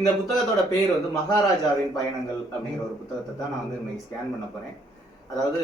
இந்த புத்தகத்தோட பேர் வந்து மகாராஜாவின் பயணங்கள் அப்படிங்கிற ஒரு புத்தகத்தை தான் நான் வந்து இன்னைக்கு ஸ்கேன் பண்ண போறேன். அதாவது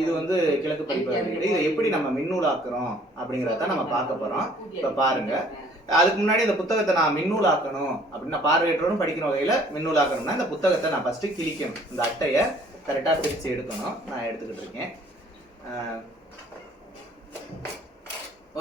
இது வந்து கிழக்கு பதிப்பகம் இதை எப்படி நம்ம மின்னூலாக்குறோம் அப்படிங்கிறத தான் நம்ம பார்க்க போறோம். இப்ப பாருங்க. அதுக்கு முன்னாடி இந்த புத்தகத்தை நான் மின்னூலாக்கணும் அப்படின்னு பார்வையற்றோரும் படிக்கிற வகையில மின்னூலாக்கணும்னா இந்த புத்தகத்தை நான் ஃபர்ஸ்ட் கிழிக்கணும். இந்த அட்டையை கரெக்டா பிரிச்சு எடுக்கணும். நான் எடுத்துக்கிட்டு இருக்கேன்.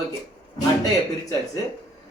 ஓகே. அட்டையை பிரிச்சாச்சு.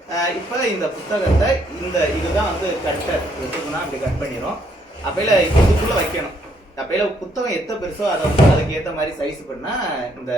இப்போ இந்த புத்தகத்தை இந்த இதுதான் வந்து கட்டர் எடுத்துக்கணும் அப்படி கட் பண்ணிடும் அப்பையில இதுக்குள்ளே வைக்கணும். அப்பையில புத்தகம் எத்த பெருசோ அதை வந்து அதுக்கு ஏற்ற மாதிரி சைஸ் பண்ணால் இந்த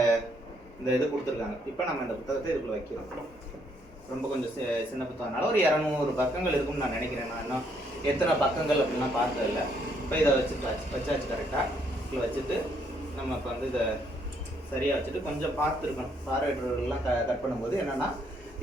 இந்த இது கொடுத்துருக்காங்க. இப்போ நம்ம இந்த புத்தகத்தை இதுக்குள்ளே வைக்கிறோம். ரொம்ப கொஞ்சம் சி- சின்ன புத்தகம்னால ஒரு இரநூறு பக்கங்கள் இருக்கும்னு நான் நினைக்கிறேன். நான் இன்னும் எத்தனை பக்கங்கள் அப்படின்லாம் பார்த்ததில்ல. இப்போ இதை வச்சுட்டாச்சு வச்சாச்சு கரெக்டாக இதில் வச்சுட்டு நம்ம இப்போ வந்து இதை சரியாக வச்சுட்டு கொஞ்சம் பார்த்துருக்கணும். பார்வையற்றவர்கள்லாம் க கட் பண்ணும்போது என்னென்னா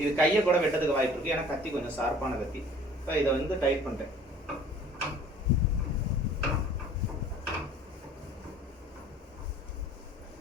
இது கையை கூட வெட்டதுக்கு வாய்ப்பு இருக்குது ஏன்னா கத்தி கொஞ்சம் ஷார்ப்பான கத்தி. இப்போ இதை வந்து டைட் பண்ணிட்டேன்.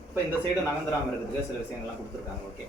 இப்போ இந்த சைடு நகர்ந்துடாமல் இருக்கிறதுக்கு சில விஷயங்கள்லாம் கொடுத்துருக்காங்க. ஓகே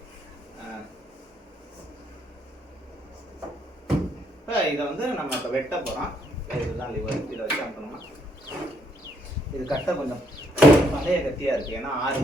இப்போ இதை வந்து நம்ம இப்போ வெட்ட போகிறோம் இதுதான் லிவர் இதை வச்சு அமுக்கணுமா இது கட்ட கொஞ்சம் பழைய கத்தியாக இருக்குது ஏன்னா ஆறு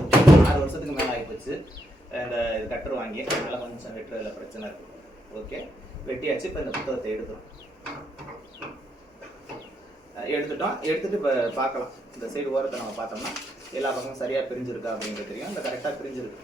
ஆறு வருஷத்துக்கு மேலே ஆகிப்போச்சு இந்த இது கட்டர் வாங்கி அதனால கொஞ்சம் வெட்டுறதுல பிரச்சனை இருக்குது ஓகே வெட்டியாச்சு இப்போ இந்த புத்தகத்தை எடுக்கிறோம். எடுத்துட்டோம். எடுத்துட்டு இப்போ பார்க்கலாம். இந்த சைடு ஓரத்தை நம்ம பார்த்தோம்னா எல்லா பக்கமும் சரியாக பிரிஞ்சிருக்கா அப்படிங்கிறது தெரியும். இந்த கரெக்டாக பிரிஞ்சிருக்கு.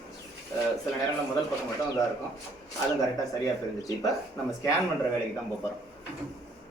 சில நேரங்களில் முதல் பக்கம் மட்டும் இதாக இருக்கும். அதுவும் கரெக்டாக சரியாக பிரிஞ்சிச்சு. இப்போ நம்ம ஸ்கேன் பண்ணுற வேலைக்கு தான் போகிறோம்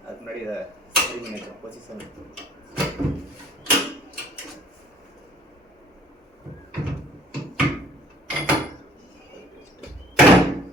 அதுக்கு முன்னாடி இதை சரி பண்ணி பொசிஷன்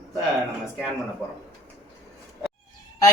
இப்போ நம்ம ஸ்கேன் பண்ண போகிறோம்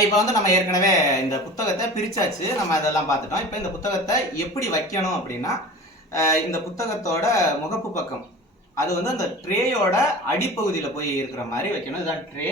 இப்போ வந்து நம்ம ஏற்கனவே இந்த புத்தகத்தை பிரிச்சாச்சு. நம்ம அதெல்லாம் பார்த்துட்டோம். இப்போ இந்த புத்தகத்தை எப்படி வைக்கணும் அப்படின்னா இந்த புத்தகத்தோட முகப்பு பக்கம் அது வந்து அந்த ட்ரேயோட அடிப்பகுதியில் போய் இருக்கிற மாதிரி வைக்கணும். இதுதான் ட்ரே.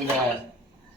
இந்த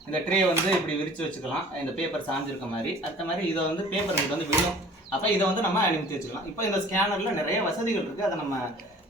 இந்த ட்ரே வந்து இப்படி விரித்து வச்சுக்கலாம். இந்த பேப்பர் சாஞ்சிருக்க மாதிரி. அடுத்த மாதிரி இதை வந்து பேப்பர் வந்து விழும். அப்போ இதை வந்து நம்ம அனுமதி வச்சுக்கலாம். இப்போ இந்த ஸ்கேனரில் நிறைய வசதிகள் இருக்குது அதை நம்ம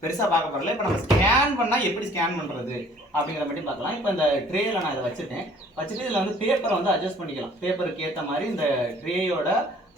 பெருசாக பார்க்க போகிறல இப்போ நம்ம ஸ்கேன் பண்ணால் எப்படி ஸ்கேன் பண்ணுறது அப்படிங்கிற மட்டும் பார்க்கலாம். இப்போ இந்த ட்ரேயில் நான் இதை வச்சுட்டேன் வச்சுட்டு இதில் வந்து பேப்பரை வந்து அட்ஜஸ்ட் பண்ணிக்கலாம். பேப்பருக்கு ஏற்ற மாதிரி இந்த ட்ரேயோட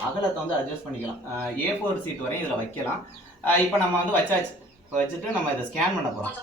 அகலத்தை வந்து அட்ஜஸ்ட் பண்ணிக்கலாம். ஏ ஃபோர் சீட் வரையும் இதில் வைக்கலாம். இப்போ நம்ம வந்து வச்சாச்சு. இப்போ வச்சுட்டு நம்ம இதை ஸ்கேன் பண்ண போகிறோம்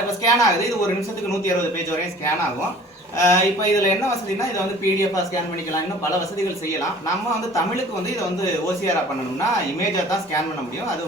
இப்போ ஸ்கேன் ஆகுது. இது ஒரு நிமிஷத்துக்கு நூற்றி அறுபது பேஜ் வரையும் ஸ்கேன் ஆகும். இப்போ இதில் என்ன வசதினா இதை வந்து பிடிஎஃபாக ஸ்கேன் பண்ணிக்கலாம். இன்னும் பல வசதிகள் செய்யலாம். நம்ம வந்து தமிழுக்கு வந்து இதை வந்து ஓசிஆராக பண்ணணும்னா இமேஜாக தான் ஸ்கேன் பண்ண முடியும். அது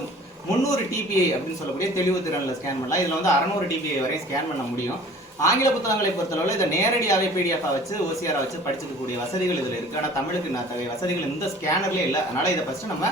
முந்நூறு டிபிஐ அப்படின்னு சொல்லக்கூடிய தெளிவு திறனில் ஸ்கேன் பண்ணலாம். இதில் வந்து அறநூறு டிபிஐ வரையும் ஸ்கேன் பண்ண முடியும். ஆங்கில புத்தகங்களை பொறுத்தளவில் இதை நேரடியாகவே பிடிஎஃபாக வச்சு ஓசிஆராக வச்சு படிச்சுக்கக்கூடிய வசதிகள் இதில் இருக்குது ஆனால் தமிழுக்கு நான் தகைய வசதிகள் இந்த ஸ்கேனர்லேயே இல்லை. அதனால் இதை ஃபஸ்ட்டு நம்ம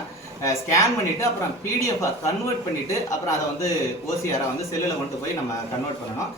ஸ்கேன் பண்ணிவிட்டு அப்புறம் பிடிஎஃபாக கன்வெர்ட் பண்ணிவிட்டு அப்புறம் அதை வந்து ஓசிஆரை வந்து செல்லில் கொண்டு போய் நம்ம கன்வெர்ட் பண்ணணும்.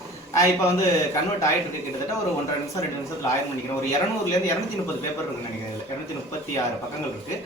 இப்போ வந்து கன்வெர்ட் ஆகிட்டு இருக்கு. கிட்டத்தட்ட ஒரு ஒன்றரை நிமிஷம் ரெண்டு நிமிஷத்தில் ஆயிரம் பண்ணிக்கிறோம் ஒரு இரநூறுலேருந்து இரநூத்தி முப்பது பேப்பர் இருக்கு நினைக்கிறேன் இரநூத்தி முப்பத்தி ஆறு பக்கங்கள் இருக்குது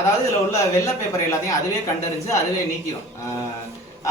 அதாவது இதில் உள்ள வெள்ளை பேப்பர் எல்லாத்தையும் அதுவே கண்டறிஞ்சு அதுவே நீக்கிடும்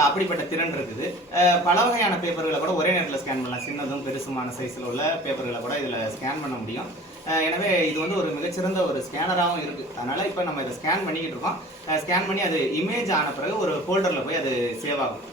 அப்படிப்பட்ட திறன் இருக்குது. பல வகையான பேப்பர்களை கூட ஒரே நேரத்தில் ஸ்கேன் பண்ணலாம். சின்னதும் பெருசுமான சைஸில் உள்ள பேப்பர்களை கூட இதில் ஸ்கேன் பண்ண முடியும். எனவே இது வந்து ஒரு மிகச்சிறந்த ஒரு ஸ்கேனராகவும் இருக்குது அதனால் இப்போ நம்ம இதை ஸ்கேன் பண்ணிக்கிட்டு இருக்கோம். ஸ்கேன் பண்ணி அது இமேஜ் ஆன பிறகு ஒரு ஃபோல்டரில் போய் அது சேவ் ஆகும்.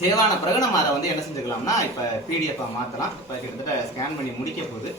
சேவ் ஆன பிறகு நம்ம அதை வந்து என்ன செஞ்சுக்கலாம்னா இப்போ பிடிஎஃபாக மாற்றலாம் இப்போ கிட்டத்தட்ட ஸ்கேன் பண்ணி முடிக்க போகுது.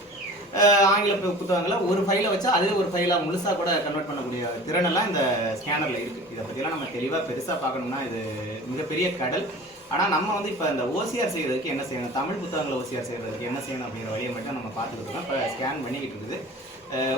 ஆங்கில பு- புத்தகங்களை ஒரு ஃபைலை வச்சா அதே ஒரு ஃபைலாக முழுசாக கூட கன்வெர்ட் பண்ணக்கூடிய திறனெல்லாம் இந்த ஸ்கேனரில் இருக்குது இதை பற்றிலாம் நம்ம தெளிவாக பெருசாக பார்க்கணும்னா இது மிகப்பெரிய கடல். ஆனால் நம்ம வந்து இப்போ இந்த ஓசிஆர் செய்கிறதுக்கு என்ன செய்யணும்? தமிழ் புத்தகங்களை ஓசிஆர் செய்கிறதுக்கு என்ன செய்யணும் அப்படிங்கிற வழியை மட்டும் நம்ம பார்த்துக்கிட்டு இருக்கோம். இப்போ ஸ்கேன் பண்ணிக்கிட்டு இருக்குது.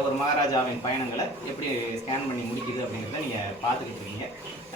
ஒரு மகாராஜாவின் பயணங்களை எப்படி ஸ்கேன் பண்ணி முடிக்குது அப்படிங்கிறத நீங்கள் பார்த்துக்கிட்டு இருக்கீங்க.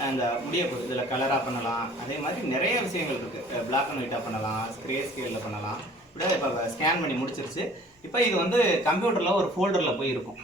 அந்த முடிய இதில் கலராக பண்ணலாம். அதே மாதிரி நிறைய விஷயங்கள் இருக்குது பிளாக் அண்ட் ஒயிட்டாக பண்ணலாம் ஸ்க்ரே ஸ்கேலில் பண்ணலாம். இப்படி இப்போ ஸ்கேன் பண்ணி முடிச்சிருச்சு. இப்போ இது வந்து கம்ப்யூட்டரில் ஒரு ஃபோல்டரில் போய் இருக்கும்.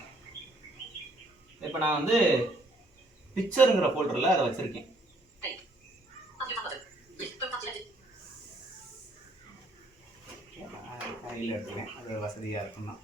இப்போ நான் வந்து பிக்சருங்கிற ஃபோல்டரில் அதை வச்சுருக்கேன். கையில் எடுத்துக்கேன் அது வசதியாக இருக்கும்னா.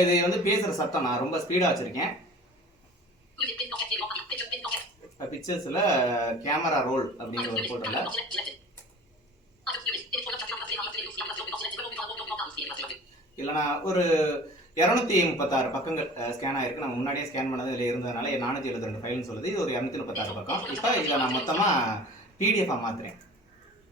இது வந்து பேசுகிற சத்தம். நான் ரொம்ப ஸ்பீடாக வச்சுருக்கேன். பிக்சர்ஸில் கேமரா ரோல் அப்படிங்கிற ஒரு ஃபோட்டோவில் இல்லைனா ஒரு இரநூத்தி முப்பத்தாறு பக்கங்கள் ஸ்கேன் ஆயிருக்கு. நம்ம முன்னாடியே ஸ்கேன் பண்ணது இதில் இருந்ததுனால நானூற்றி எழுபத்தி ரெண்டு ஃபைல்னு சொல்லுது. இது ஒரு இரநூத்தி முப்பத்தாறு பக்கம். இப்போ இதில் நான் மொத்தமாக பிடிஎஃபாக மாற்றுறேன்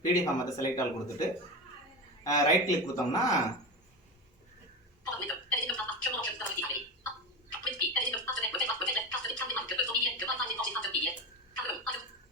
பிடிஎஃபாக மாற்ற செலக்ட் ஆல் கொடுத்துட்டு ரைட் கிளிக் கொடுத்தோம்னா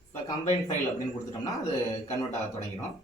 இப்போ கம்பைன் ஃபைல் அப்படின்னு கொடுத்துட்டோம்னா அது கன்வெர்ட் ஆக தொடங்கிடும்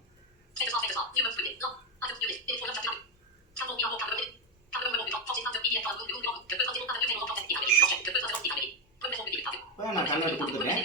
நான் கன்வெர்ட் கொடுத்துருக்கேன்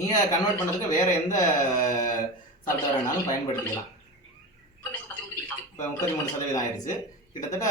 நீங்கள் கன்வெர்ட் பண்ணுறதுக்கு வேறு எந்த சாஃப்ட்வேர் வேணாலும் பயன்படுத்திக்கலாம். இப்போ முப்பத்தி மூணு சதவீதம் ஆயிடுச்சு. கிட்டத்தட்ட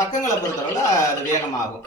பக்கங்களை பொறுத்தளவில் அது வேகமாகும்.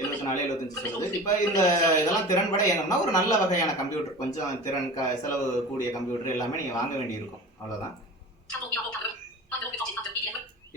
எழுபத்தி நாலு எழுபத்தஞ்சு சொல்லுது இப்போ இந்த இதெல்லாம் திறன்பட இயங்கணும்னா ஒரு நல்ல வகையான கம்ப்யூட்டர் கொஞ்சம் திறன் க செலவு கூடிய கம்ப்யூட்டர் எல்லாமே நீங்கள் வாங்க வேண்டியிருக்கும். அவ்வளோதான்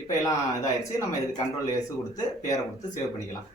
இப்போ எல்லாம் இதாயிருச்சு. நம்ம இதுக்கு கண்ட்ரோல் எஸ் கொடுத்து பேரை கொடுத்து சேவ் பண்ணிக்கலாம்.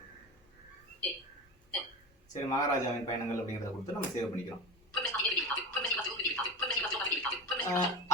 சரி மகாராஜாவின் பயணங்கள் அப்படிங்கிறத கொடுத்து நம்ம சேவ் பண்ணிக்கிறோம்.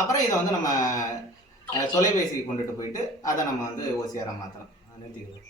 அப்புறம் இதை வந்து நம்ம தொலைபேசிக்கு கொண்டுட்டு போயிட்டு அதை நம்ம வந்து ஓசிஆராக மாற்றணும் நிறுத்திக்கிறோம்.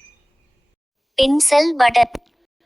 பென்சில் பட்டன்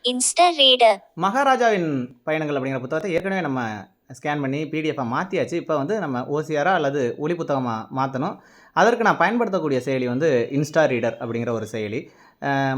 இன்ஸ்டா ரீடர் மகாராஜாவின் பயணங்கள் அப்படிங்கிற புத்தகத்தை ஏற்கனவே நம்ம ஸ்கேன் பண்ணி பிடிஎஃபாக மாற்றியாச்சு இப்போ வந்து நம்ம ஓசிஆரா அல்லது ஒளி புத்தகமாக மாற்றணும் அதற்கு நான் பயன்படுத்தக்கூடிய செயலி வந்து இன்ஸ்டா ரீடர் அப்படிங்கிற ஒரு செயலி.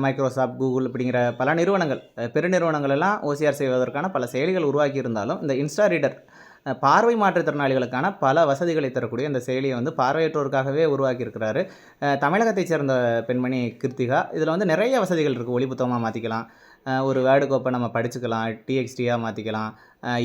மைக்ரோசாஃப்ட் கூகுள் அப்படிங்கிற பல நிறுவனங்கள் பெருநிறுவனங்கள் எல்லாம் ஓசிஆர் செய்வதற்கான பல செயலிகள் உருவாக்கி இருந்தாலும் இந்த இன்ஸ்டா ரீடர் பார்வை மாற்றுத்திறனாளிகளுக்கான பல வசதிகளை தரக்கூடிய இந்த செயலியை வந்து பார்வையற்றோருக்காகவே உருவாக்கியிருக்கிறாரு தமிழகத்தைச் சேர்ந்த பெண்மணி கிருத்திகா இதில் வந்து நிறைய வசதிகள் இருக்குது ஒளி புத்தகமாக மாற்றிக்கலாம் ஒரு வேர்டு கோப்பை நம்ம படிச்சுக்கலாம் டிஎக்ஸ்டியாக மாற்றிக்கலாம்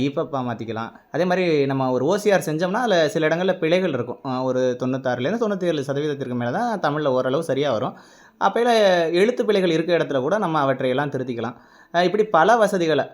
இபப்பாக மாற்றிக்கலாம் அதே மாதிரி நம்ம ஒரு ஓசிஆர் செஞ்சோம்னா அதில் சில இடங்களில் பிழைகள் இருக்கும். ஒரு தொண்ணூத்தாறுலேருந்து தொண்ணூற்றி ஏழு சதவீதத்திற்கு மேலே தான் தமிழில் ஓரளவு சரியாக வரும். அப்போயில் எழுத்து பிழைகள் இருக்கிற இடத்துல கூட நம்ம அவற்றையெல்லாம் திருத்திக்கலாம். இப்படி பல வசதிகளை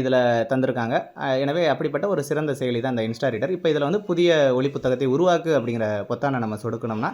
இதில் தந்திருக்காங்க. எனவே அப்படிப்பட்ட ஒரு சிறந்த செயலி தான் இந்த இன்ஸ்டா ரீடர் இப்போ இதில் வந்து புதிய ஒளி புத்தகத்தை உருவாக்கு அப்படிங்கிற பொத்தானை நம்ம சொடுக்கணும்னா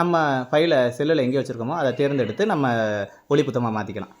நம்ம ஃபைலை செல்லில் எங்கே வச்சுருக்கோமோ அதை தேர்ந்தெடுத்து நம்ம ஒளி புத்தகமாக மாற்றிக்கலாம்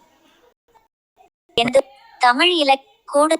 எனது தமிழ் இலக்கோடு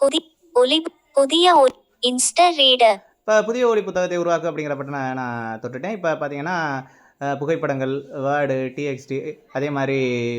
புதி ஒலி புதிய இன்ஸ்டா ரீடர். இப்போ புதிய ஒளி புத்தகத்தை உருவாக்கு அப்படிங்கிற பட்டனை நான் தொட்டுட்டேன். இப்போ பார்த்தீங்கன்னா புகைப்படங்கள் வேர்டு டிஎக்ஸ்டி அதே மாதிரி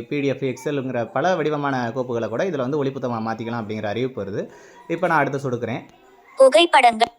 பிடிஎஃப் எக்ஸலுங்கிற பல வடிவமான கோப்புகளை கூட இதில் வந்து ஒளி புத்தகமாக மாற்றிக்கலாம் அப்படிங்கிற அறிவிப்பு வருது. இப்போ நான் அடுத்து சொடுக்கிறேன். புகைப்படங்கள்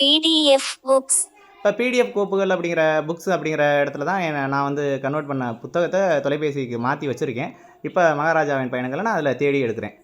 பிடிஎஃப் புக்ஸ் இப்போ பிடிஎஃப் கோப்புகள் அப்படிங்கிற புக்ஸ் அப்படிங்கிற இடத்துல தான் நான் வந்து கன்வெர்ட் பண்ண புத்தகத்தை தொலைபேசிக்கு மாற்றி வச்சுருக்கேன். இப்போ மகாராஜாவின் பயணங்களை நான் அதில் தேடி எடுக்கிறேன்.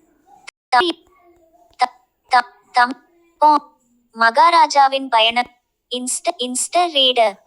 மகாராஜாவின் பயணம்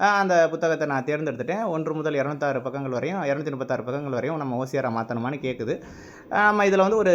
அந்த புத்தகத்தை நான் தேர்ந்தெடுத்துட்டேன். ஒன்று முதல் இரநூத்தாறு பக்கங்கள் வரையும் இரநூத்தி முப்பத்தாறு பக்கங்கள் வரையும் நம்ம ஓசிஆரை மாற்றணுமான்னு கேட்குது நம்ம இதில் வந்து ஒரு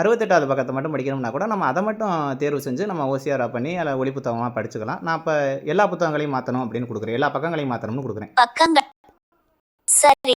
அறுபத்தெட்டாவது பக்கத்தை மட்டும் படிக்கணும்னா கூட நம்ம அதை மட்டும் தேர்வு செஞ்சு நம்ம ஓசிஆரா பண்ணி அதில் ஒளி புத்தகமாக படிச்சுக்கலாம். நான் இப்போ எல்லா புத்தகங்களையும் மாற்றணும் அப்படின்னு கொடுக்குறேன். எல்லா பக்கங்களையும் மாற்றணும்னு கொடுக்குறேன். பக்கங்கள். சரி.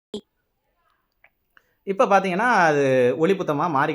இப்போ பார்த்தீங்கன்னா அது ஒளி புத்தகமாக மாறி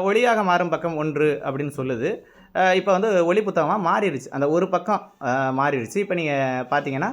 ஒளியாக மாறும் பக்கம் ஒன்று. அப்படின்னு சொல்லுது. இப்போ வந்து ஒளி புத்தகமாக மாறிடுச்சு. அந்த ஒரு பக்கம் மாறிடுச்சு. இப்போ நீங்கள் பார்த்தீங்கன்னா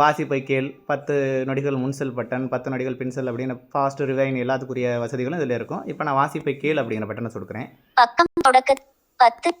வாசிப்பை கேள் பத்து நொடிகள் முன்செல் பட்டன் பத்து நொடிகள் பின்செல் அப்படின்னு ஃபாஸ்ட் ரிவைன் எல்லாத்துக்குரிய வசதிகளும் இதில் இருக்கும். இப்போ நான் வாசிப்பை கேள் அப்படிங்கிற பட்டனை கொடுக்குறேன் பக்கம் தொடக்க பத்து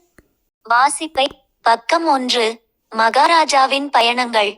வாசிப்பை பக்கம் ஒன்று மகாராஜாவின் பயணங்கள்.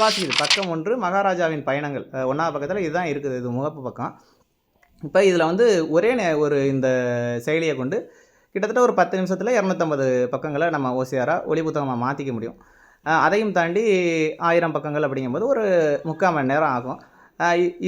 வாசிக்குது பக்கம் ஒன்று மகாராஜாவின் பயணங்கள். ஒன்றாவது பக்கத்தில் இதுதான் இருக்குது இது முகப்பு பக்கம். இப்போ இதில் வந்து ஒரே நே ஒரு இந்த செயலியை கொண்டு கிட்டத்தட்ட ஒரு பத்து நிமிஷத்தில் இரநூத்தம்பது பக்கங்களை நம்ம ஓசியாராக ஒளி புத்தகமாக மாற்றிக்க முடியும். அதையும் தாண்டி ஆயிரம் பக்கங்கள் அப்படிங்கும்போது ஒரு முக்கால் மணி நேரம் ஆகும்.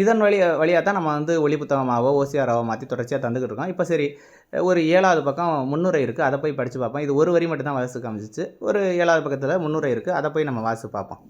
இதன் வழி வழியாக தான் நம்ம வந்து ஒளி புத்தகமாகவோ ஓசிஆராவோ மாற்றி தொடர்ச்சியாக தந்துக்கிட்டு இருக்கோம். இப்போ சரி ஒரு ஏழாவது பக்கம் முன்னுரை இருக்குது அதை போய் படித்து பார்ப்போம். இது ஒரு வரி மட்டும் தான் வாசித்து காமிச்சிச்சு. ஒரு ஏழாவது பக்கத்தில் முன்னுரை இருக்குது அதை போய் நம்ம வாசித்து பார்ப்போம்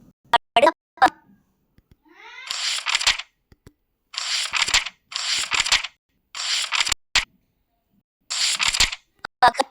பக்க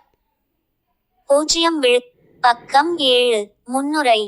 பூஜ்ஜியம் விழு பக்கம் ஏழு. முன்னுரை.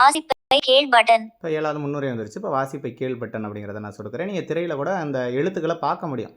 வாசிப்பை கேள் பட்டன். இப்போ ஏழாவது முன்னுரை வந்துருச்சு. இப்போ வாசிப்பை கீழ் பட்டன் அப்படிங்கிறத நான் சொல்லுறேன் நீங்கள் திரையில் கூட அந்த எழுத்துக்களை பார்க்க முடியும்.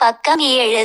பக்கம் ஏழு.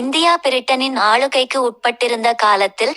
இந்தியா பிரிட்டனின் ஆளுகைக்கு உட்பட்டிருந்த காலத்தில்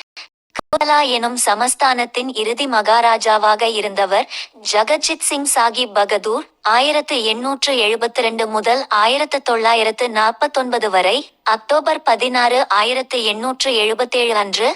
குவலா எனும் சமஸ்தானத்தின் இறுதி மகாராஜாவாக இருந்தவர் ஜகஜித் சிங் சாகிப் பகதூர் ஆயிரத்து எண்ணூற்று எழுபத்தி ரெண்டு முதல் ஆயிரத்து தொள்ளாயிரத்து நாற்பத்தொன்பது வரை அக்டோபர் பதினாறு ஆயிரத்து எண்ணூற்று எழுபத்தேழு அன்று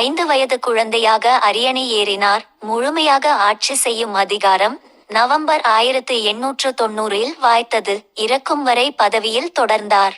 ஐந்து வயது குழந்தையாக அரியணை ஏறினார். முழுமையாக ஆட்சி செய்யும் அதிகாரம் நவம்பர் ஆயிரத்து எண்ணூற்று தொண்ணூறில் வாய்த்தது. இறக்கும் வரை பதவியில் தொடர்ந்தார்.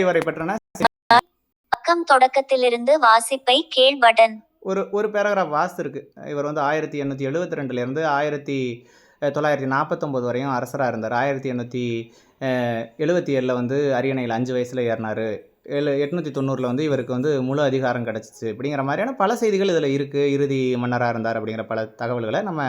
இவரை பற்றின பக்கம் தொடக்கத்திலிருந்து வாசிப்பை கேள் பட்டன் ஒரு ஒரு பேராகிராஃப் வாஸ்து இருக்கு. இவர் வந்து ஆயிரத்தி எண்ணூற்றி எழுபத்தி ரெண்டுலேருந்து ஆயிரத்தி தொள்ளாயிரத்தி நாற்பத்தொம்போது வரையும் அரசராக இருந்தார். ஆயிரத்தி எண்ணூற்றி எழுபத்தி ஏழில் வந்து அரியணையில் அஞ்சு வயசில் ஏறினார். ஏழு எட்நூற்றி தொண்ணூறில் வந்து இவருக்கு வந்து முழு அதிகாரம் கிடச்சிச்சு. அப்படிங்கிற மாதிரியான பல செய்திகள் இதில் இருக்குது இறுதி மன்னராக இருந்தார் அப்படிங்கிற பல தகவல்களை நம்ம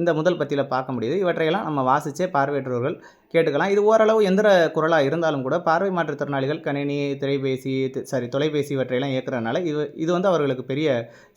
இந்த முதல் பத்தியில் பார்க்க முடியுது. இவற்றையெல்லாம் நம்ம வாசிச்சே பார்வையற்றவர்கள் கேட்டுக்கலாம். இது ஓரளவு எந்திர குரலாக இருந்தாலும் கூட பார்வை மாற்றுத்திறனாளிகள் கணினி திரைபேசி சாரி தொலைபேசி இவற்றையெல்லாம் இயக்குறதுனால இது இது வந்து அவர்களுக்கு பெரிய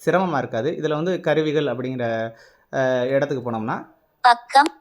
சிரமமாக இருக்காது. இதில் வந்து கருவிகள் அப்படிங்கிற இடத்துக்கு போனோம்னா பக்கம்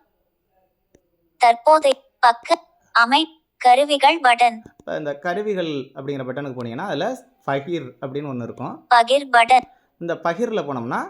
தற்போதை பக்க அமை கருவிகள் பட்டன். இந்த கருவிகள் அப்படிங்கிற பட்டனுக்கு போனீங்கன்னா அதில் பகிர் அப்படின்னு ஒன்று இருக்கும். பகிர் பட்டன். இந்த பகிரில் போனோம்னா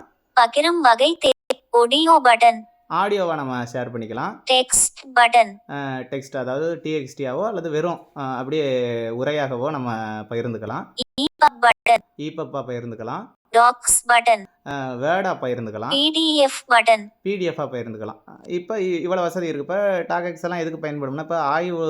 பகிரும் வகை ஒடியோ பட்டன். ஆடியோவை நம்ம ஷேர் பண்ணிக்கலாம். டெக்ஸ்ட் பட்டன் டெக்ஸ்ட் அதாவது டிஎக்ஸ்டியாவோ அல்லது வெறும் அப்படியே உரையாகவோ நம்ம பகிர்ந்துக்கலாம். இபப் பட்டன் இபப்பா பகிர்ந்துக்கலாம். டாக்ஸ் பட்டன் வேர்டாக பகிர்ந்துக்கலாம். பிடிஎஃப் பட்டன் பிடிஎஃபாக பகிர்ந்துக்கலாம். இப்போ இவ்வளோ வசதி இருக்குது இப்போ டாகெக்ஸ் எல்லாம் எதுக்கு பயன்படும்னா இப்போ ஆய்வு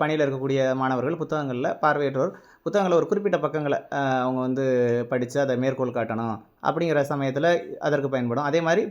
பணியில் இருக்கக்கூடிய மாணவர்கள் புத்தகங்களில் பார்வையற்றோர் புத்தகங்களில் ஒரு குறிப்பிட்ட பக்கங்களை அவங்க வந்து படித்து அதை மேற்கோள் காட்டணும் அப்படிங்கிற சமயத்தில் அதற்கு பயன்படும். அதே மாதிரி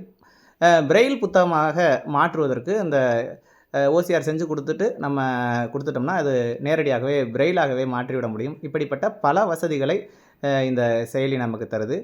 பிரெயில் புத்தகமாக மாற்றுவதற்கு இந்த ஓசிஆர் செஞ்சு கொடுத்துட்டு நம்ம கொடுத்துட்டோம்னா அது நேரடியாகவே பிரெயிலாகவே மாற்றிவிட முடியும். இப்படிப்பட்ட பல வசதிகளை இந்த செயலி நமக்கு தருது.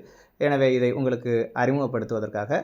எனவே இதை உங்களுக்கு அறிமுகப்படுத்துவதற்காக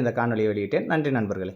இந்த காணொலியை வெளியிட்டேன். நன்றி நண்பர்களே.